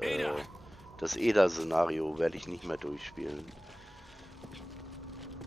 Äh, das EDA-Szenario werde ich nicht mehr durchspielen.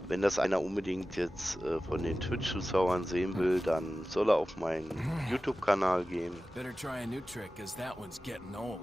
Wenn das einer unbedingt jetzt äh, von den Twitch-Zuschauern sehen will, dann soll er auf meinen YouTube-Kanal gehen.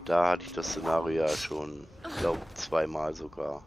Da hatte ich das Szenario ja schon, glaube zweimal sogar.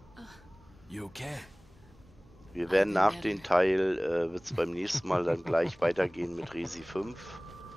Wir werden nach dem Teil, äh, wird es beim nächsten Mal dann gleich weitergehen mit Resi 5.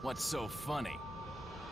What's so funny?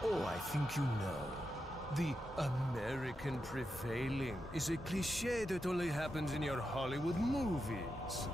Oh, I think you know. The American prevailing is a cliché that only happens in your Hollywood movies.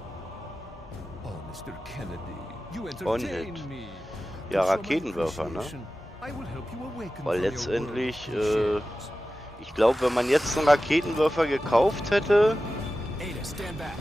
Oh, Mr. Kennedy, you entertain me. Ja, Raketenwerfer, ne? Weil letztendlich, äh, ich glaube, wenn man jetzt einen Raketenwerfer gekauft hätte... Ada, stand back.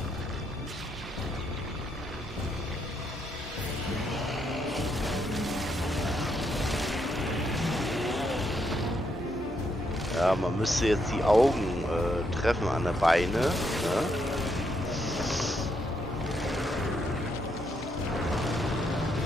Ja, man müsste jetzt die Augen äh, treffen an der Beine. Ne?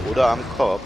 Oder am Kopf.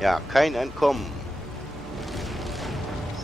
Ja, kein Entkommen.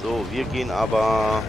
So, wir gehen aber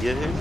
hier hin.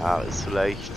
Ja, ist vielleicht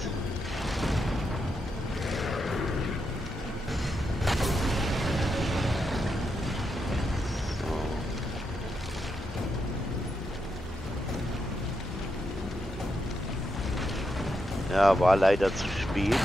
Ja, war leider zu spät.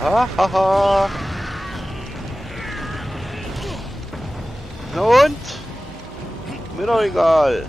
Hahaha. Na und? Mir doch egal.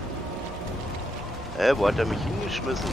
Hä, wo hat er mich hingeschmissen?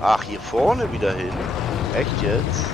Ach, hier vorne wieder hin. Echt jetzt?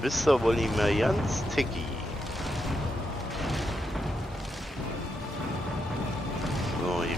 Bist du wohl nicht mehr ganz ticky.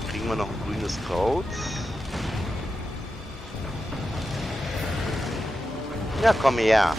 Kriegen wir noch ein grünes Kraut. Ja, komm her.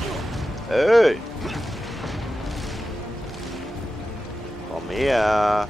Hey. Komm her.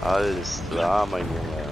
Alles klar, mein Junge.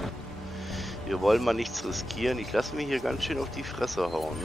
Wir wollen mal nichts riskieren. Ich lasse mich hier ganz schön auf die Fresse hauen.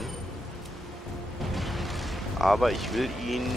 Aber ich will ihn...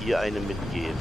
hier eine mitgeben.